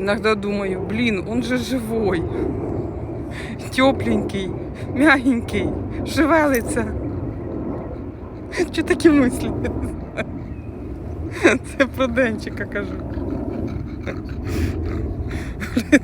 Иногда думаю, блин, он же живой. Тепленький, мягенький, шевелиться. Що такі мислі? Це про денчика кажу.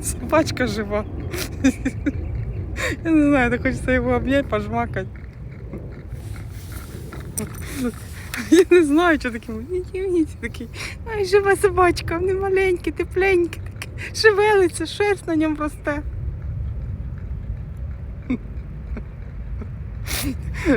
Собачка жива. Я не знаю, так хочеться його обняти, пожмакати. Я не знаю, що таке. Ідіть такий. Ай, жива собачка, вони маленькі, тепленькі, такі. Шевелиться, шерсть на ньому росте.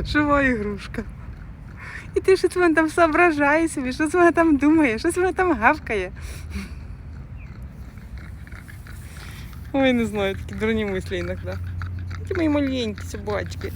Жива ігрушка. І ти щось вона там соображає собі, щось вона там думає, щось вона там гавкає. Ой, не знаю, такі дурні мислі іноді. Ті мої маленькі собачки.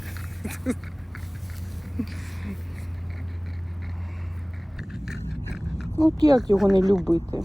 Ну, як його не любити?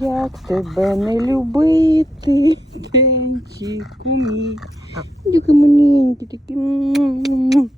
Як тебе не любити, Денчику мій. Такий маленький, такий. м-м-м.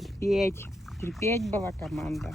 Терпеть. Терпеть була команда.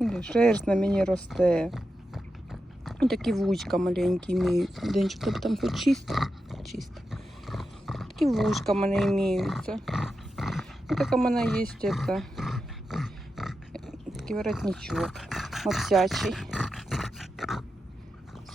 Де Шерсть на мені росте. Ось такі вузька маленькі імеються. Денчик, тебе там хоч чисто? Чисто. Такі вузька в мене імеються. Ось така в мене є это, такий воротничок мопсячий.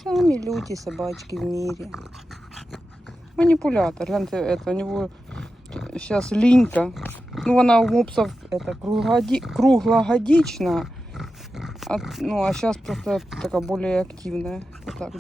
Самі люті собачки в мире. Манипулятор. Гляньте, это, у него сейчас линька. Ну, она у мопсов это, круглогоди... круглогодична. А, ну, а сейчас просто такая более активная. Вот так.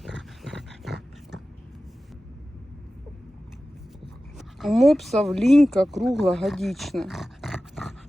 У мопсов линька круглогодична.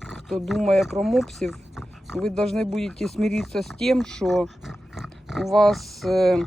Кто думая про мопсів, вы должны будете смириться с тем, что у вас э,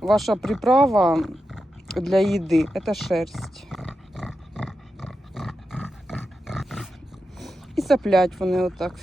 ваша приправа для еды это шерсть. І соплять вони отак.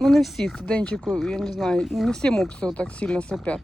Ну не всі, це денчику, я не знаю, ну, не всі мопси отак сильно соплять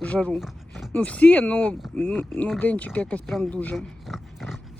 в жару. Ну всі, ну, ну денчик якось прям дуже.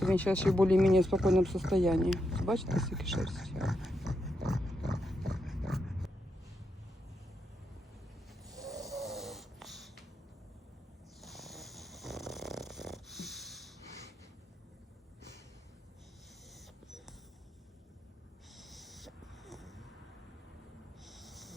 він зараз ще в більш-менш спокійному стані. Бачите, скільки шерсті?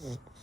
Mm-hmm.